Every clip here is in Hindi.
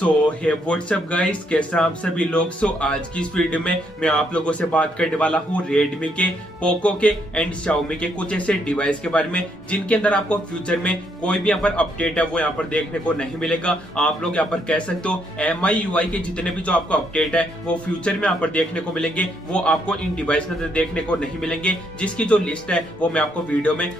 है व्हाट्सअप गाइस कैसे आप सभी लोग? सो आज की इस वीडियो में मैं आप लोगों से बात करने वाला हूँ रेडमी के पोको के एंड शाओमी के कुछ ऐसे डिवाइस के बारे में, जिनके अंदर आपको फ्यूचर में कोई भी यहाँ पर अपडेट है, वो यहाँ पर देखने को नहीं मिलेगा। आप लोग यहाँ पर कह सकते हो एम आई यू आई के जितने भी जो आपको अपडेट है, वो फ्यूचर में यहाँ पर देखने को मिलेंगे। वो आपको इन डिवाइस के अंदर देखने को नहीं मिलेंगे। जिसकी जो लिस्ट है, वो मैं आपको वीडियो में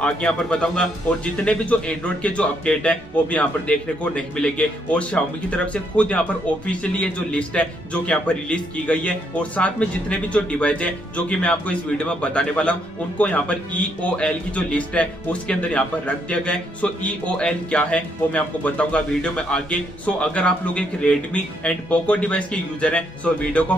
आगे यहाँ पर बताऊँगा। और जितने भी जो एंड्रॉइड के जो अपडेट है, वो भी यहाँ पर देखने को नहीं मिलेंगे। और शाओमी की तरफ़ से खुद यहाँ पर ऑफिशियली जो लिस्ट है, जो कि यहाँ पर रिलीज़ की गई है। और साथ में जितने भी जो डिवाइस है, जो कि मैं आपको इस वीडियो में बताने वाला हूँ, उनको यहाँ पर ईओएल की जो लिस्ट है, उसके अंदर यहाँ पर रख दिया गया है। सो ई क्या है, वो मैं आपको बताऊँगा वीडियो में आगे। सो अगर आप लोग एक रेडमी एंड पोको डिवाइस के यूज़र है सो वीडियो को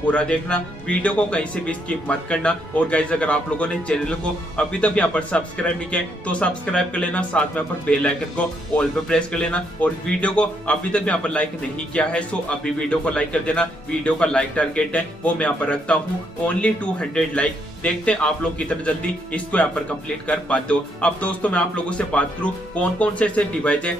पूरा देखना वीडियो को कहीं से भी स्किप मत करना। और गाइज़ अगर आप लोगों ने चैनल को अभी तक यहाँ पर सब्सक्राइब नहीं किया तो सब्सक्राइब कर लेना, साथ में यहाँ पर बेल आइकन को ऑल पे प्रेस कर लेना। और वीडियो को अभी तक यहाँ पर लाइक नहीं किया है सो अभी वीडियो को लाइक कर देना। वीडियो का लाइक टारगेट है, वो मैं यहाँ पर रखता हूँ। ओनली टू लाइक देखते हैं आप लोग कितने जल्दी इसको यहाँ पर कंप्लीट कर पाते हो। अब दोस्तों, मैं आप लोगों से बात करूँ कौन कौन से ऐसे डिवाइस है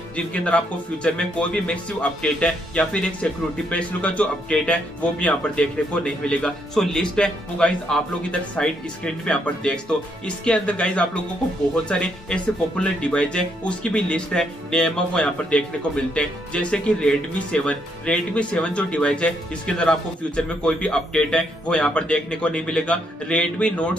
जिनके अंदर आपको फ्यूचर में कोई भी मैसिव अपडेट है या फिर एक सिक्योरिटी पेज का जो अपडेट है, वो भी यहाँ पर देखने को नहीं मिलेगा। सो लिस्ट है, वो गाइज़ आप लोग इधर साइड स्क्रीन पे यहाँ पर देख दो इसके अंदर गाइज़ आप लोगों को बहुत सारे ऐसे पॉपुलर डिवाइस है, उसकी भी लिस्ट है नेम वो यहाँ पर देखने को मिलते हैं। जैसे की रेडमी सेवन रेडमी सेवन जो डिवाइस है, इसके अंदर आपको फ्यूचर में कोई भी अपडेट है, वो यहाँ पर देखने को नहीं मिलेगा। रेडमी नोट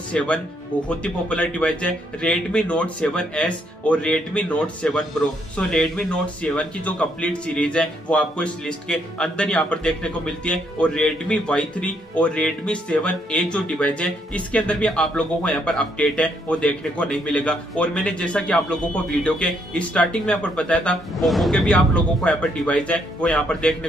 सेवन बहुत ही पॉपुलर डिवाइस है, Redmi Note 7s और Redmi Note 7 Pro. सो Redmi Note 7 की जो कंप्लीट सीरीज़ है, वो आपको इस लिस्ट के अंदर यहाँ पर देखने को मिलती है और Redmi Y3 और Redmi 7a जो डिवाइस है, इसके अंदर भी आप लोगों को यहाँ पर अपडेट है, वो देखने को नहीं मिलेगा। और मैंने जैसा की आप लोगों को वीडियो के स्टार्टिंग में यहाँ पर बताया था पोको के भी आप लोगों को यहाँ पर डिवाइस है, वो यहाँ पर देखने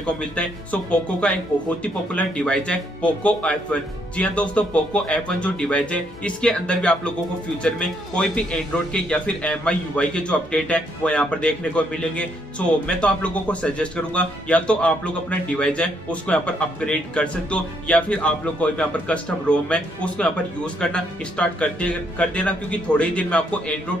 को मिलता है। सो पोको का एक बहुत ही पॉपुलर डिवाइस है पोको एफ़ जी हाँ दोस्तों पोको एफ़ जो डिवाइस है, इसके अंदर भी आप लोगों को फ्यूचर में कोई भी एंड्रॉइड के या फिर एम आई के जो अपडेट है, वो यहाँ पर देखने को मिलेंगे। सो मैं तो आप लोगों को सजेस्ट करूँगा, या तो आप लोग अपना डिवाइस है, उसको यहाँ पर अपग्रेड कर सकते हो, या फिर आप लोग कोई यहाँ पर कस्टम रोम है, उसको यहाँ पर यूज़ करना स्टार्ट कर दे, कर देना, क्योंकि थोड़े ही दिन में आपको एंड्रॉइड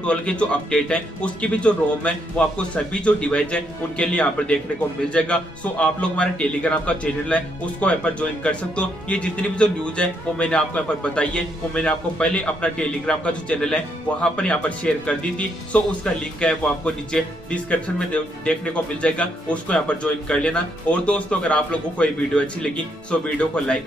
ट्वेल्व के जो अपडेट है, उसकी भी जो रोम है, वो आपको सभी जो डिवाइस है, उनके लिए यहाँ पर देखने को मिल जाएगा। सो आप लोग हमारे टेलीग्राम का चैनल है, उसको यहाँ पर ज्वाइन कर सकते हो। ये जितनी भी जो न्यूज़ है, वो मैंने आपको यहाँ पर बताई है, वो मैंने आपको पहले अपना टेलीग्राम का जो चैनल है, वहाँ पर यहाँ पर शेयर कर दी थी। सो उसका लिंक है, वो आपको नीचे डिस्क्रिप्शन में देखने को मिल जाएगा। उसको यहाँ पर ज्वाइन कर लेना। और दोस्तों, अगर आप लोगों को ये वीडियो अच्छी लगी सो वीडियो को लाइक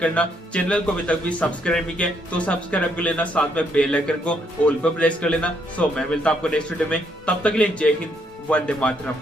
करना। चैनल को अभी तक भी सब्सक्राइब नहीं किया तो सब्सक्राइब कर लेना, साथ में बेल आइकन को ऑल पर प्रेस कर लेना। सो मैं मिलता आपको नेक्स्ट वीडियो में। तब तक के लिए जय हिंद, वंदे मातरम।